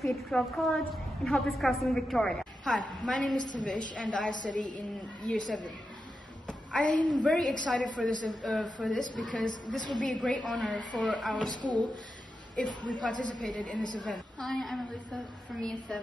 12 College in Hoppers Crossing, Victoria. Hi, my name is Tavish and I study in year 7. I am very excited for this, uh, for this because this would be a great honor for our school if we participated in this event. Hi, I'm Alyssa from Year 7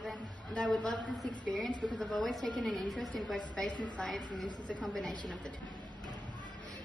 and I would love this experience because I've always taken an interest in both space and science and this is a combination of the two.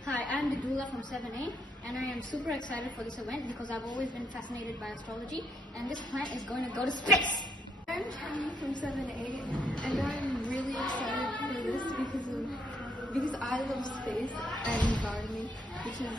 Hi, I'm Bidula from 7A and I am super excited for this event because I've always been fascinated by astrology and this planet is going to go to space! I'm Tammy from 7A and I'm really excited for this because of because I love space and gardening, which is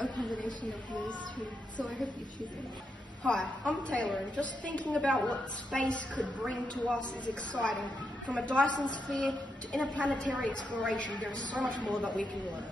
a combination of those two. So I hope you choose it. Hi, I'm Taylor and just thinking about what space could bring to us is exciting. From a Dyson sphere to interplanetary exploration, there is so much more that we can learn.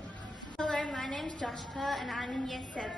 Hello, my name's Joshua and I'm in year 7.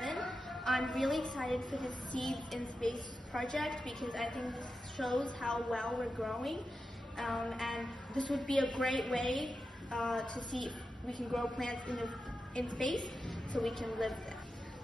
I'm really excited for the Seeds in Space project because I think this shows how well we're growing um, and this would be a great way uh, to see if we can grow plants in, the, in space so we can live there.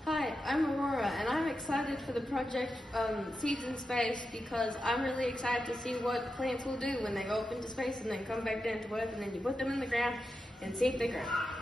Hi, I'm Aurora and I'm excited for the project um, Seeds in Space because I'm really excited to see what plants will do when they go up into space and then come back down to Earth and then you put them in the ground and see if they grow.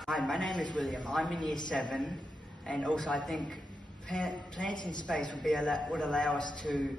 Hi, my name is William. I'm in year seven and also I think plants in space would, be would allow us to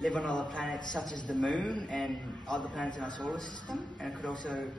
live on other planets such as the moon and other planets in our solar system and it could also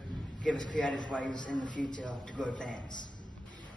give us creative ways in the future to grow plants.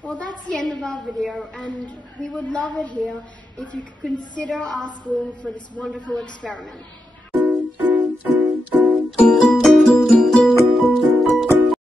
Well, that's the end of our video, and we would love it here if you could consider our school for this wonderful experiment.